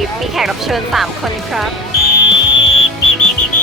กินแกร็บทิปมีแขกรับเชิญ 3 คนครับ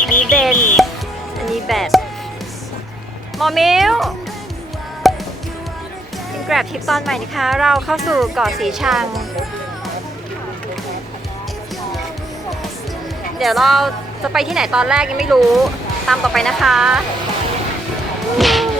อันนี้เบน อันนี้แบทหมอมิวกินแกร็บทิปตอนใหม่นะคะ เราเข้าสู่เกาะสีชัง เดี๋ยวเราจะไปที่ไหนตอนแรกยังไม่รู้ ตามต่อไปนะคะ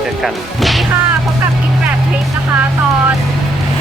เจอกันสวัสดีค่ะพบกับกินแกร็บทริปนะคะ ตอน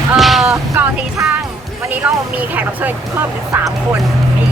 เอ่อก่อนสีช่าง วันนี้เรามีแขกรับเชิญเพิ่มอีกสามคนนี่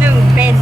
หนึ่งเป็น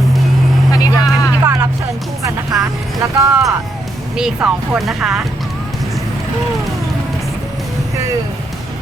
ตอนนี้เราเป็นพิธีกรรับเชิญคู่กันนะคะ แล้วก็มีอีกสองคนนะคะ คือ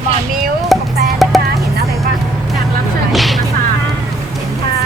หมอมิ้วกับแฟนนะคะ เห็นอะไรบ้างอยากรับเชิญที่มาสาเห็นค่ะ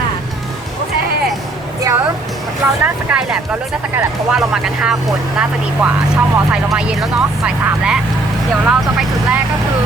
โอเค เดี๋ยวเรานั่งสกายแลบเราเลือกนั่งสกายแลบเพราะว่าเรามากัน 5 คน น่าจะดีกว่าเช่ามอไซค์เรามาเย็นแล้วเนาะบ่ายสามแล้ว เดี๋ยวเราจะไปจุดแรกก็คือ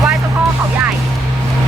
ไหว้เจ้าพ่อเขาใหญ่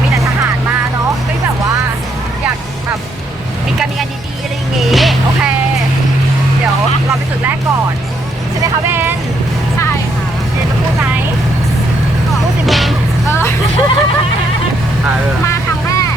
มีแต่ทหารมาเนาะก็ แบบว่า อยากแบบมีการมีงานดีๆอะไรอย่างงี้ โอเค เดี๋ยวเราไปจุดแรกก่อน ใช่ไหมคะเบนใช่ค่ะเบนจะพูดไหมพูดสิมึงเออ อ่าเออมาครั้งแรก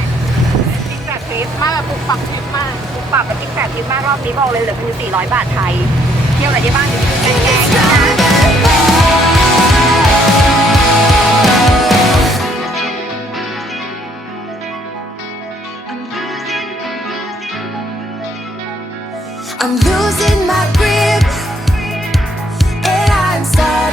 ติ๊กแบบทริปมาแบบปุกปักทริปมากปุกปักกับติ๊กแบบทริปมากรอบนี้บอกเลยเหลือเพียง400 บาทไทย เที่ยวอะไรได้บ้างแกงๆนะ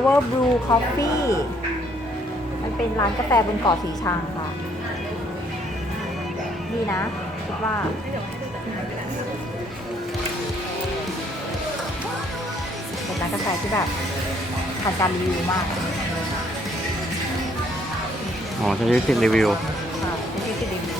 Flower Blue Coffee มันเป็นร้านกาแฟบนเกาะสีชังค่ะ ดีนะ คิดว่า เป็นร้านกาแฟที่แบบผ่านการรีวิวมากอ๋อฉันจะติดรีวิว ค่ะไม่ใช่ติดรีวิว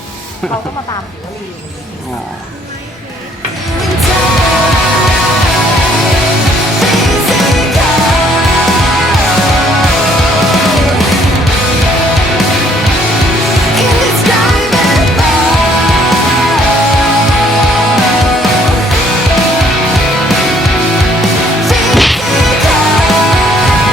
เราก็มาตามถือว่ารีวิว อ๋ออ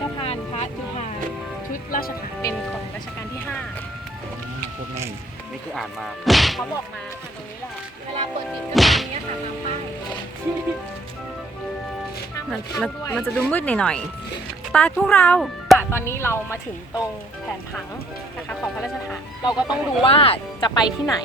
ธภัณฑ์พระจุฬาชุดราชการเป็นของรัชกาลที่พูดแน่นนี่คืออ่านมา5 เขาบอกมาค่ะตรงนี้แหละ เวลาเปิดปิดก็ตรงนี้ค่ะตามป้ายห้ามมันเข้ามันด้วยมันจะดูมืดหน่อยๆไปพวกเรา ค่ะตอนนี้เรามาถึงตรงแผนผังนะคะของพระราชทานเราก็ต้องดูว่าจะไปที่ไหน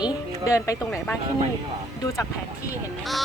เดินไปตรงไหนบ้างที่นี่ ดูจากแผนที่เห็นไหมคะ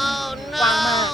กว้างมาก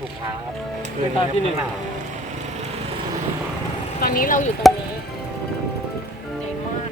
ถูกทางครับคือตอนที่หนึ่ง ตอนนี้เราอยู่ตรงนี้ใหญ่มาก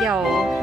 เดี๋ยว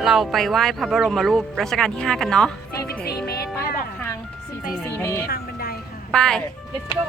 เราไปไหว้พระบรมรูปรัชกาลที่ 5 กันเนาะ 44 เมตรป้ายบอกทาง44เมตร ทางบันไดค่ะ ไป let's go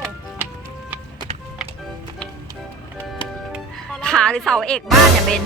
ขาหรือเสาเอกบ้านเนี่ยเบน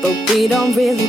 But we don't really.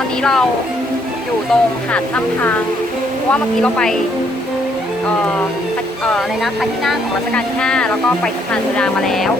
ตอนนี้เราอยู่ตรงหาดถ้ำพังเพราะว่าเมื่อกี้เราไปเอ่อพระเอ่ออะไรนะพระที่นั่งของรัชกาลที่5แล้วก็ไปสะพานสุดามาแล้ว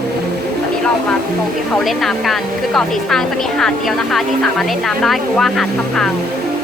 ตอนนี้เรามาตรงที่เขาเล่นน้ำกัน คือเกาะสีชังจะมีหาดเดียวนะคะ ที่สามารถเล่นน้ำได้คือว่าหาดถ้ำพัง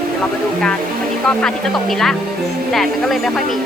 เดี๋ยวเรามาดูกันวันนี้ก็พระอาทิตย์จะตกดินแล้วแดดมันก็เลยไม่ค่อยมี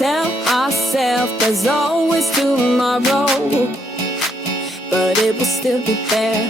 Tell ourselves there's always tomorrow, but it will still be there.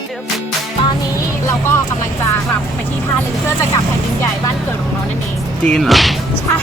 ตอนนี้เราก็กำลังจะกลับไปที่ท่าเรือเพื่อจะกลับแผ่นดินใหญ่บ้านเกิดของเรานั่นเอง จีนเหรอ ใช่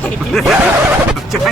ใช่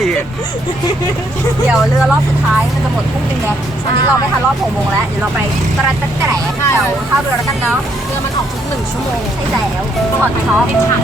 เดี๋ยวเรือรอบสุดท้ายมันจะหมดทุ่มหนึงแล้วตอนนี้เราไม่ทันรอบหกโมงแล้ว เดี๋ยวเราไปตระตะแตะแถวท่าเรือแล้วกันเนาะ เรือมันออกทุกหนึ่งชั่วโมง ใช่แล้วก่อนท็อปเป็นฉาก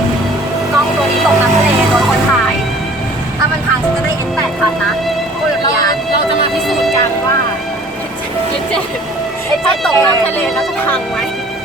กล้องตัวนี้ตกน้ำทะเลโดนคนถ่าย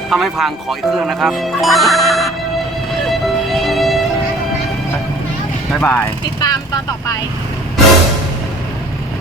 ถ้าไม่พังขออีกเครื่องนะครับ บ๊ายบาย ติดตามตอนต่อไป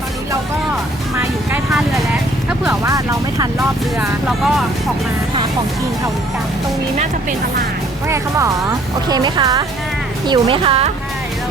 ตอนนี้เราก็มาอยู่ใกล้ท่าเรือแล้ว ถ้าเผื่อว่าเราไม่ทันรอบเรือ เราก็ออกมาหาของกินแถวนี้กัน ตรงนี้น่าจะเป็นตลาดว่าไงคะหมอ โอเคไหมคะ หิวไหมคะ ใช่ เรา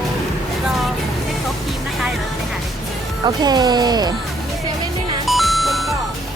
รอให้ครบทีมนะคะเดี๋ยวเราจะไปหาโอเคมีเซเว่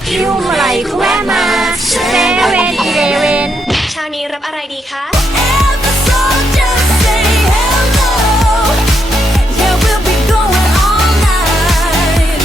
าะยุ่งอะไรก็แวะมาเซเว่นอีเลเว่นเช้านี้รับอะไรดีคะ Ever so just say hello. Yeah, we'll be going all night.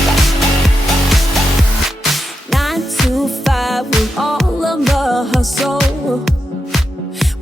Nine to five with all of the hustle.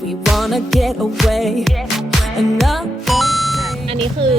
We wanna get away. Another อันนี้คือ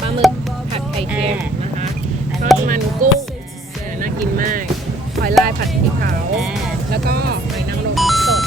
ปลาหมึกผัดไข่เค็มนะคะทอดมันกุ้งเออน่ากินมากหอยลาย ผัดพริกเผาแล้วก็หอยนางรมสด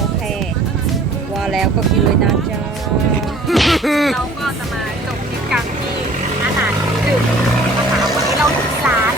โอเคว่าแล้วก็กินเลยนะจ๊ะเราก็จะมาจบคลิปกันที่อาหารดึกนะคะวันนี้เราอยู่ที่ร้าน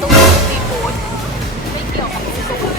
ตุ้มซีฟู้ดไม่เกี่ยวกับซีฟู้ด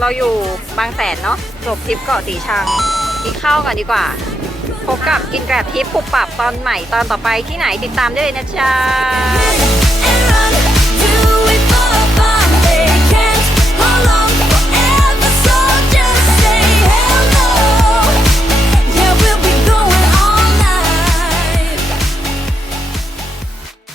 เราอยู่บางแสนเนาะจบทริปเกาะสีชังกินข้าวกันดีกว่า พบกับกินแกร็บทิปปุบปับตอนใหม่ตอนต่อไปที่ไหนติดตามได้เลยนะจ๊ะ